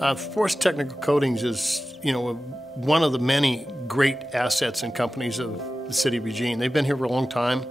Uh, Forrest Technical Coatings is, you know, one of the many great assets and companies of the city of Eugene. They've been here for a long time.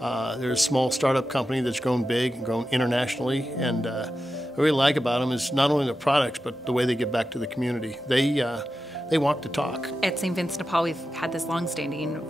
Uh, they're a small startup company that's grown big and grown internationally. And uh, what really like about them is not only the products, but the way they give back to the community. They, uh, they walk the talk. At St. Vincent de Paul, we've had this long-standing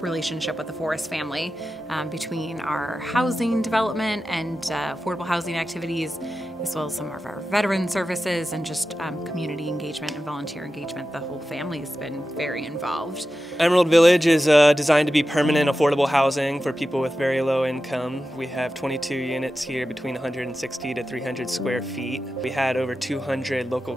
relationship with the Forrest family um, between our housing development and uh, affordable housing activities, as well as some of our veteran services and just um, community engagement and volunteer engagement. The whole family has been very involved. Emerald Village is uh, designed to be permanent affordable housing for people with very low income. We have 22 units here between 160 to 300 square feet. We had over 200 local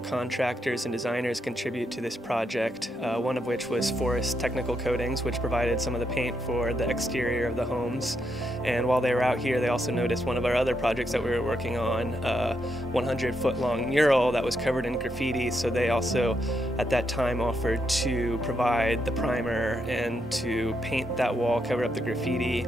contractors and designers contribute to this project, uh, one of which was Forrest Technical Coatings, which provided some of the paint for the exterior of the homes. And while they were out here, they also noticed one of our other projects that we were working on, uh, a 100 foot long mural that was covered in graffiti. So they also, at that time, offered to provide the primer and to paint that wall, cover up the graffiti,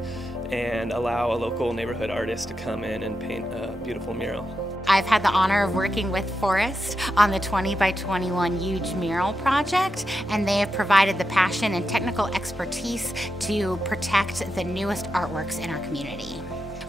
and allow a local neighborhood artist to come in and paint a beautiful mural. I've had the honor of working with Forrest on the 20 by 21 huge mural project, and they have provided the passion and technical expertise to protect the newest artworks in our community.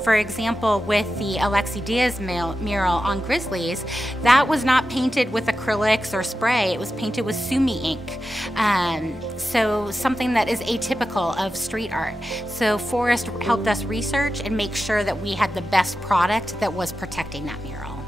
For example, with the Alexi Diaz mural on Grizzlies, that was not painted with acrylics or spray, it was painted with Sumi ink. Um, so something that is atypical of street art. So Forrest helped us research and make sure that we had the best product that was protecting that mural.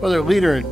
Well, they're a leader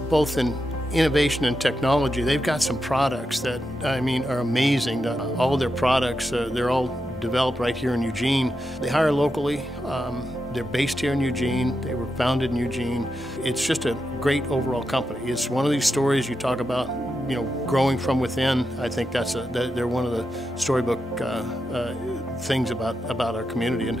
both in innovation and technology. They've got some products that, I mean, are amazing. All their products, uh, they're all developed right here in Eugene. They hire locally. Um, they're based here in Eugene. They were founded in Eugene. It's just a great overall company. It's one of these stories you talk about, you know, growing from within. I think that's a, they're one of the storybook uh, uh, things about, about our community and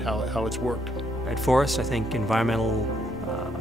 how, how it's worked. At Forrest, I think environmental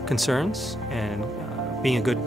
concerns, and uh, being a good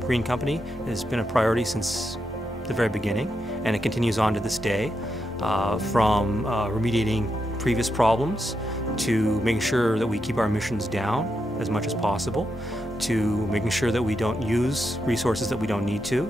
green company has been a priority since the very beginning, and it continues on to this day. Uh, from uh, remediating previous problems to making sure that we keep our emissions down as much as possible, to making sure that we don't use resources that we don't need to,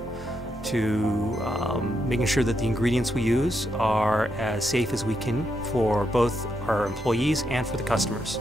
to um, making sure that the ingredients we use are as safe as we can for both our employees and for the customers.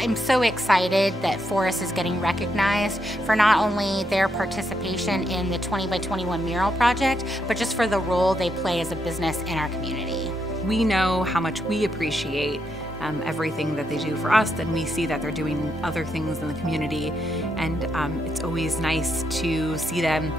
I'm so excited that Forrest is getting recognized for not only their participation in the 20 by 21 mural project, but just for the role they play as a business in our community. We know how much we appreciate um, everything that they do for us, and we see that they're doing other things in the community, and um, it's always nice to see them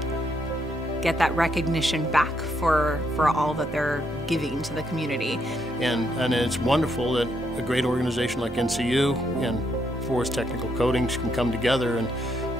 get that recognition back for for all that they're giving to the community. And and it's wonderful that a great organization like NCU and Forrest Technical Coatings can come together and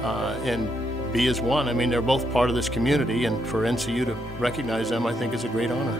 uh, and be as one. I mean, they're both part of this community, and for NCU to recognize them, I think, is a great honor.